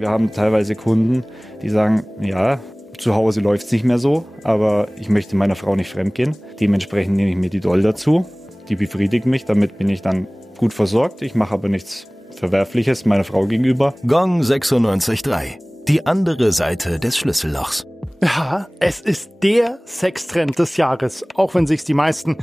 Wir haben teilweise Kunden, die sagen, ja, zu Hause läuft es nicht mehr so, aber ich möchte meiner Frau nicht fremdgehen. Dementsprechend nehme ich mir die Doll dazu. Die befriedigt mich, damit bin ich dann gut versorgt. Ich mache aber nichts Verwerfliches meiner Frau gegenüber. Gong 96.3. Die andere Seite des Schlüssellochs. Ja, es ist der Sextrend des Jahres, auch wenn sich's die meisten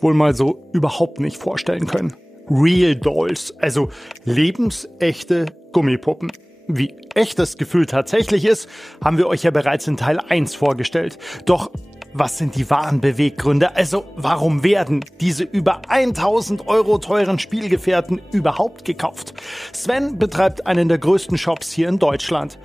wohl mal so überhaupt nicht vorstellen können. Real Dolls, also lebensechte Gummipuppen. Wie echt das Gefühl tatsächlich ist, haben wir euch ja bereits in Teil 1 vorgestellt. Doch was sind die wahren Beweggründe? Also warum werden diese über 1000 Euro teuren Spielgefährten überhaupt gekauft? Sven betreibt einen der größten Shops hier in Deutschland,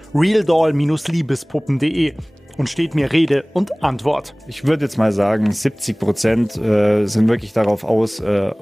realdoll-liebespuppen.de und steht mir Rede und Antwort. Ich würde jetzt mal sagen, 70 Prozent äh, sind wirklich darauf aus, äh,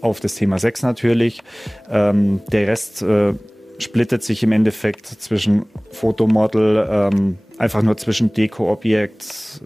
auf das Thema Sex natürlich. Ähm, der Rest äh, splittet sich im Endeffekt zwischen Fotomodel, ähm, einfach nur zwischen Deko-Objekt.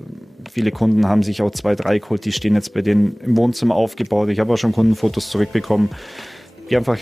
Viele Kunden haben sich auch zwei, drei geholt, die stehen jetzt bei denen im Wohnzimmer aufgebaut. Ich habe auch schon Kundenfotos zurückbekommen, die einfach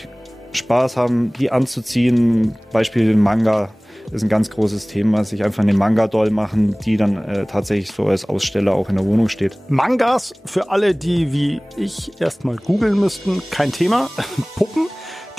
Spaß haben, die anzuziehen. Beispiel Manga ist ein ganz großes Thema, sich einfach eine Manga-Doll machen, die dann äh, tatsächlich so als Aussteller auch in der Wohnung steht. Mangas, für alle, die wie ich erstmal googeln müssten, kein Thema. Puppen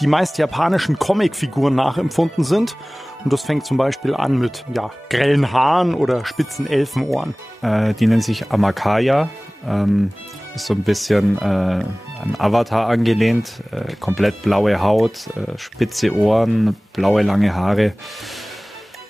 die meist japanischen Comicfiguren nachempfunden sind. Und das fängt zum Beispiel an mit ja, grellen Haaren oder spitzen Elfenohren. Äh, die nennen sich Amakaya. Ähm, ist so ein bisschen äh, an Avatar angelehnt. Äh, komplett blaue Haut, äh, spitze Ohren, blaue lange Haare.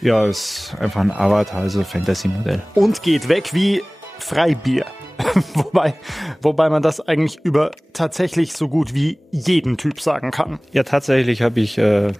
Ja, ist einfach ein Avatar, also Fantasy-Modell. Und geht weg wie Freibier. wobei, wobei man das eigentlich über tatsächlich so gut wie jeden Typ sagen kann. Ja, tatsächlich habe ich äh,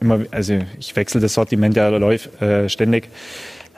immer, also ich wechsle das Sortiment ja äh, ständig.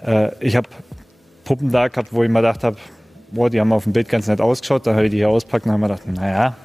Äh, ich habe Puppen da gehabt, wo ich mir gedacht habe, boah, die haben auf dem Bild ganz nett ausgeschaut. Da habe ich die hier auspackt und habe mir gedacht, naja,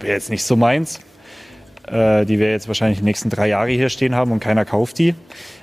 wäre jetzt nicht so meins. Äh, die wir jetzt wahrscheinlich die nächsten drei Jahre hier stehen haben und keiner kauft die.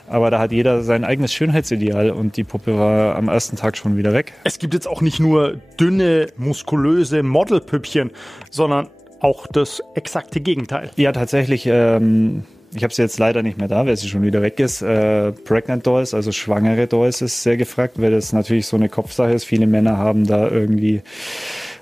Aber da hat jeder sein eigenes Schönheitsideal und die Puppe war am ersten Tag schon wieder weg. Es gibt jetzt auch nicht nur dünne, muskulöse Modelpüppchen, sondern auch das exakte Gegenteil. Ja, tatsächlich. Ähm, ich habe sie jetzt leider nicht mehr da, weil sie schon wieder weg ist. Äh, Pregnant Dolls, also schwangere Dolls, ist sehr gefragt, weil das natürlich so eine Kopfsache ist. Viele Männer haben da irgendwie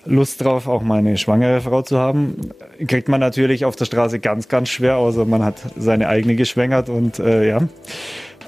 Lust drauf, auch mal eine schwangere Frau zu haben. Kriegt man natürlich auf der Straße ganz, ganz schwer, außer man hat seine eigene geschwängert und äh, ja.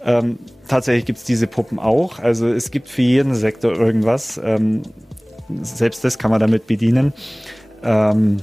Ähm, tatsächlich gibt es diese Puppen auch. Also es gibt für jeden Sektor irgendwas. Ähm, selbst das kann man damit bedienen. Ähm,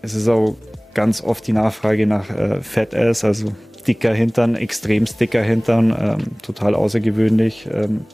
es ist auch ganz oft die Nachfrage nach äh, Fat Ass, also dicker Hintern, extrem dicker Hintern, ähm, total außergewöhnlich, ähm,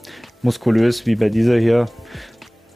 muskulös wie bei dieser hier.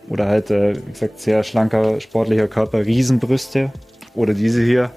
Oder halt, äh, wie gesagt, sehr schlanker, sportlicher Körper, Riesenbrüste. Oder diese hier,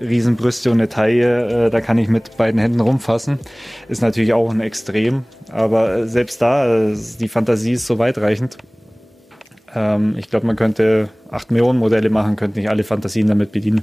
Riesenbrüste und eine Taille, äh, da kann ich mit beiden Händen rumfassen. Ist natürlich auch ein Extrem, aber äh, selbst da, äh, die Fantasie ist so weitreichend. Ähm, ich glaube, man könnte 8 Millionen Modelle machen, könnte nicht alle Fantasien damit bedienen.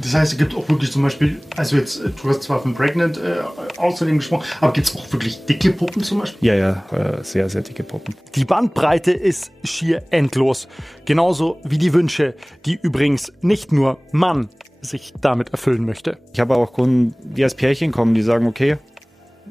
Das heißt, es gibt auch wirklich zum Beispiel, also jetzt, äh, du hast zwar von Pregnant äh, außerdem gesprochen, aber gibt es auch wirklich dicke Puppen zum Beispiel? Ja, ja, äh, sehr, sehr dicke Puppen. Die Bandbreite ist schier endlos. Genauso wie die Wünsche, die übrigens nicht nur Mann sich damit erfüllen möchte. Ich habe auch Kunden, die als Pärchen kommen, die sagen, okay,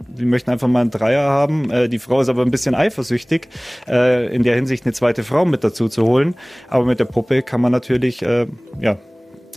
die möchten einfach mal einen Dreier haben. Äh, die Frau ist aber ein bisschen eifersüchtig, äh, in der Hinsicht eine zweite Frau mit dazu zu holen. Aber mit der Puppe kann man natürlich, äh, ja,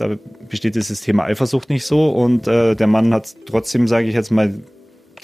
da besteht dieses Thema Eifersucht nicht so und äh, der Mann hat trotzdem, sage ich jetzt mal,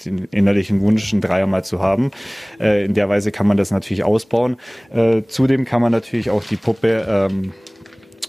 den innerlichen Wunsch, einen Dreier mal zu haben. Äh, in der Weise kann man das natürlich ausbauen. Äh, zudem kann man natürlich auch die Puppe ähm,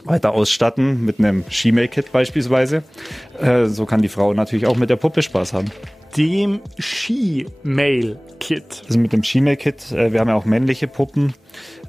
weiter ausstatten mit einem She-Make-Kit beispielsweise. Äh, so kann die Frau natürlich auch mit der Puppe Spaß haben. Dem She-Mail-Kit. Also mit dem She-Mail-Kit, äh, wir haben ja auch männliche Puppen.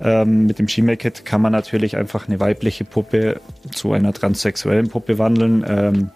Ähm, mit dem She-Mail-Kit kann man natürlich einfach eine weibliche Puppe zu einer transsexuellen Puppe wandeln. Ähm,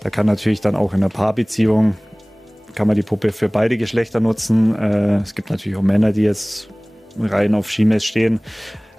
da kann natürlich dann auch in einer Paarbeziehung kann man die Puppe für beide Geschlechter nutzen. Äh, es gibt natürlich auch Männer, die jetzt rein auf She-Mail stehen.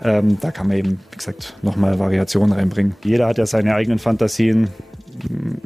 Ähm, da kann man eben, wie gesagt, nochmal Variationen reinbringen. Jeder hat ja seine eigenen Fantasien.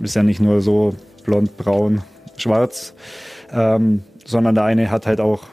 Ist ja nicht nur so blond, braun, schwarz, ähm, sondern der eine hat halt auch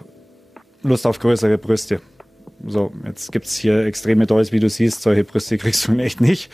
Lust auf größere Brüste. So, jetzt gibt es hier extreme Dolls, wie du siehst. Solche Brüste kriegst du echt nicht.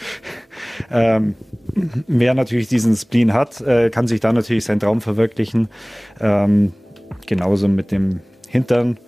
ähm, wer natürlich diesen Spleen hat, äh, kann sich da natürlich seinen Traum verwirklichen. Ähm, genauso mit dem Hintern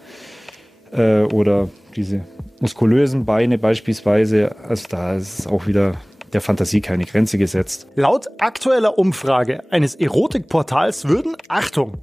äh, oder diese muskulösen Beine beispielsweise. Also da ist auch wieder der Fantasie keine Grenze gesetzt. Laut aktueller Umfrage eines Erotikportals würden, Achtung,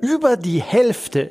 über die Hälfte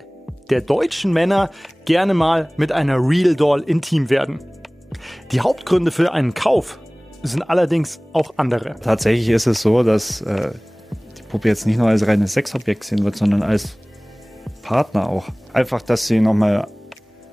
der deutschen Männer gerne mal mit einer Real Doll intim werden. Die Hauptgründe für einen Kauf sind allerdings auch andere. Tatsächlich ist es so, dass äh, die Puppe jetzt nicht nur als reines Sexobjekt sehen wird, sondern als Partner auch. Einfach, dass sie nochmal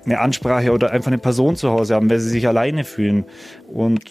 eine Ansprache oder einfach eine Person zu Hause haben, weil sie sich alleine fühlen. Und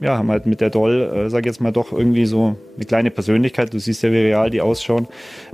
ja, haben halt mit der Doll, äh, sag jetzt mal, doch irgendwie so eine kleine Persönlichkeit. Du siehst ja, wie real die ausschauen,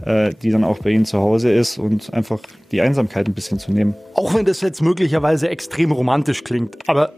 äh, die dann auch bei ihnen zu Hause ist und einfach die Einsamkeit ein bisschen zu nehmen. Auch wenn das jetzt möglicherweise extrem romantisch klingt, aber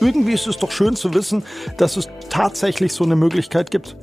irgendwie ist es doch schön zu wissen, dass es tatsächlich so eine Möglichkeit gibt.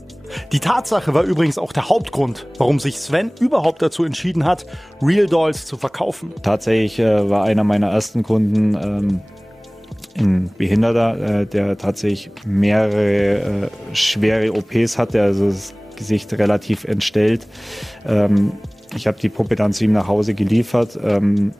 Die Tatsache war übrigens auch der Hauptgrund, warum sich Sven überhaupt dazu entschieden hat, Real Dolls zu verkaufen. Tatsächlich äh, war einer meiner ersten Kunden ähm, ein Behinderter, äh, der tatsächlich mehrere äh, schwere OPs hatte, also das Gesicht relativ entstellt. Ähm, ich habe die Puppe dann zu ihm nach Hause geliefert. Ähm,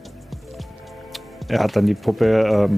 er hat dann die Puppe ähm,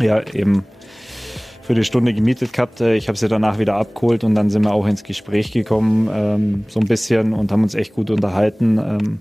ja eben für die Stunde gemietet gehabt. Äh, ich habe sie danach wieder abgeholt und dann sind wir auch ins Gespräch gekommen, ähm, so ein bisschen und haben uns echt gut unterhalten. Ähm,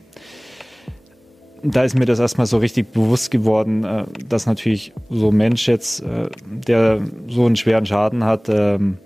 da ist mir das erstmal so richtig bewusst geworden, äh, dass natürlich so ein Mensch jetzt, äh, der so einen schweren Schaden hat, ähm,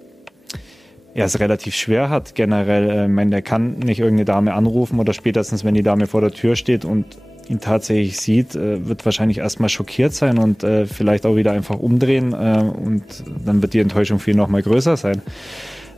ja, es relativ schwer hat generell. Äh, ich meine, der kann nicht irgendeine Dame anrufen oder spätestens, wenn die Dame vor der Tür steht und ihn tatsächlich sieht, wird wahrscheinlich erstmal schockiert sein und vielleicht auch wieder einfach umdrehen und dann wird die Enttäuschung viel noch mal größer sein.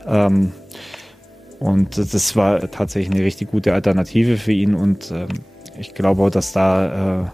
Ähm, und das war tatsächlich eine richtig gute Alternative für ihn und ähm, ich glaube dass da äh,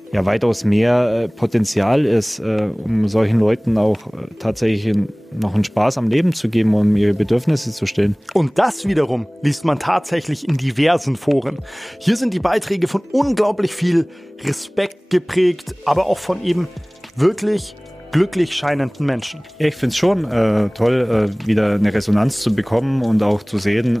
ja weitaus mehr äh, Potenzial ist, äh, um solchen Leuten auch äh, tatsächlich noch einen Spaß am Leben zu geben, um ihre Bedürfnisse zu stillen. Und das wiederum liest man tatsächlich in diversen Foren. Hier sind die Beiträge von unglaublich viel Respekt geprägt, aber auch von eben wirklich glücklich scheinenden Menschen. Ich finde es schon äh, toll, äh, wieder eine Resonanz zu bekommen und auch zu sehen,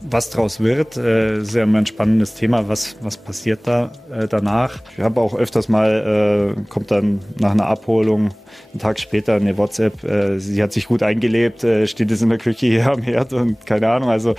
was daraus wird. Äh, sehr ein spannendes Thema, was, was passiert da äh, danach. Ich habe auch öfters mal, äh, kommt dann nach einer Abholung einen Tag später eine WhatsApp, äh, sie hat sich gut eingelebt, äh, steht es in der Küche hier am Herd und keine Ahnung. Also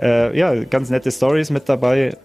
ja, ganz nette Stories mit dabei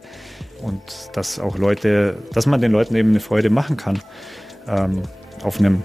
und dass auch Leute, dass man den Leuten eben eine Freude machen kann ähm, auf einem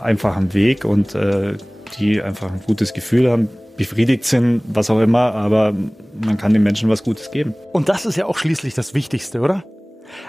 einfachen Weg und äh, die einfach ein gutes Gefühl haben, befriedigt sind, was auch immer, aber man kann den Menschen was Gutes geben. Und das ist ja auch schließlich das Wichtigste, oder?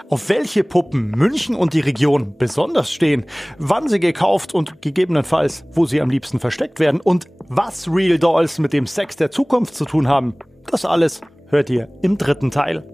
Auf welche Puppen München und die Region besonders stehen, wann sie gekauft und gegebenenfalls, wo sie am liebsten versteckt werden und was Real Dolls mit dem Sex der Zukunft zu tun haben, das alles hört ihr im dritten Teil.